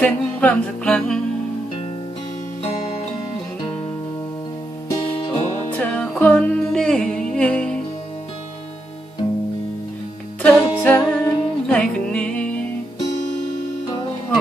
เต้นรำสักครั้ง โอ้เธอคนดีกับเธอกับฉันในคืนนี้โอ้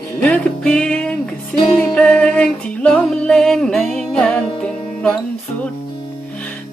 อย่เหลือแค่เพียงแค่เสียงในเพลงที่ร้องบรรเลงในงานเต้นรำสุด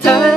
ท้าย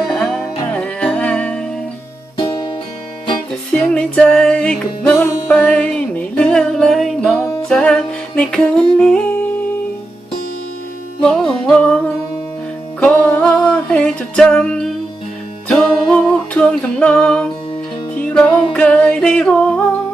แต่เสียงในใจก็เงา นอกจากในคืนนี้โอ้โอขอให้จดจำทุกท่วงทำนอง ที่เราเคยได้ร้อง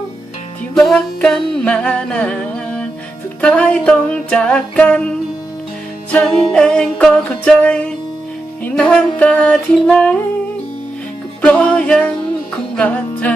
ที่รักกันมานาน สุดท้ายต้องจากกัน ฉันเองก็เข้าใจ ให้น้ำตาที่ไหลก็เพราะยังคงรักเธอ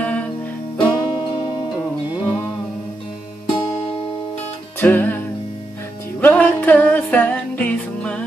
ธอแสนดีเสมอ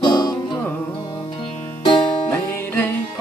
โอ้ไม่ได้พ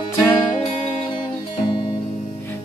บเธอ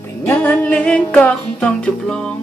แต่งานเลี้ยงก็คงต้องจบลง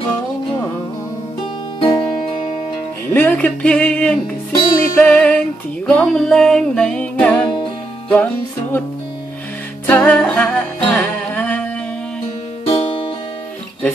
โอ้ให้เหลือแค่เพียงแค่เสียงในเพลงที่ร้องบรรเลงในงานวันสุดท้าย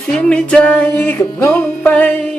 เสียงในใจกับงลงไป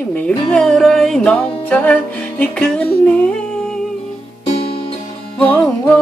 ไม่เหลืออะไรนอกจากในคืนนี้โอ้โอ้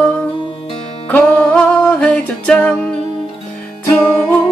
ขอให้จดจำทุ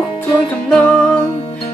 กทวงทำนอง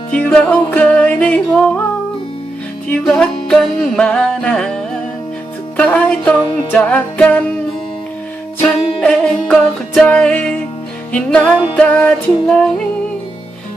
ที่เราเคยได้ร้องที่รักกันมานานสุดท้ายต้องจากกัน ฉันเองก็เข้าใจ ให้น้ำตาที่ไหล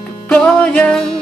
ก็เพราะยัง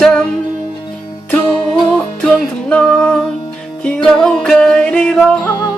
จำทุกท่วงทำนอง ที่เราเคยได้ร้อง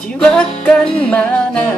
ที่รักกันมานา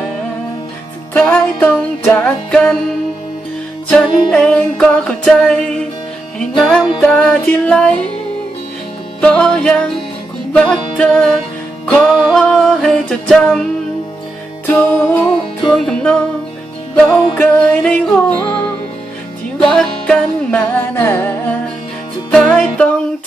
นสุดท้ายต้องจากกัน ฉันเองก็เข้าใจ ให้น้ำตาที่ไหลก็เพราะยังคงรักเธอ ขอให้จดจำทุกท่วงทำนอง ที่เราเคยได้ร้องที่รักกันมานานา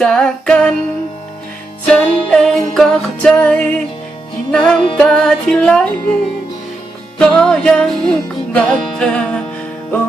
จากกัน ฉันเองก็เข้าใจที่น้ำตาที่ไหลก็ยังคงรักเธอโอ้